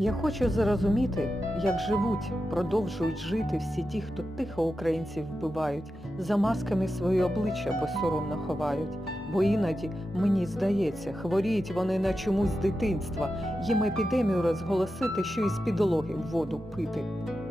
Я хочу зрозуміти, як живуть, продовжують жити всі ті, хто тихо українців вбивають, за масками свої обличчя безсоромно ховають. Бо іноді, мені здається, хворіють вони на чомусь з дитинства, їм епідемію розголосити, що із підлоги воду пити.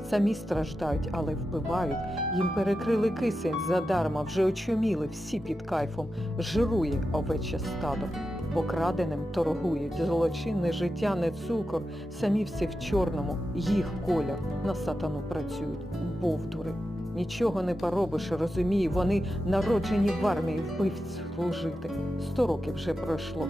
Самі страждають, але вбивають, їм перекрили кисень задарма, вже очуміли, всі під кайфом, жирує овече стадо. Покраденим торгують, злочинне життя не цукор, самі всі в чорному, їх колір, на сатану працюють, бовдури. Нічого не поробиш, розумію, вони народжені в армії вбивць служити. Сто років вже пройшло,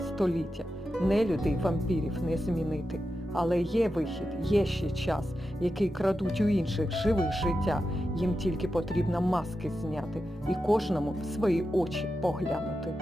століття. Нелюдей вампірів не змінити. Але є вихід, є ще час, який крадуть у інших живих життя. Їм тільки потрібно маски зняти і кожному в свої очі поглянути.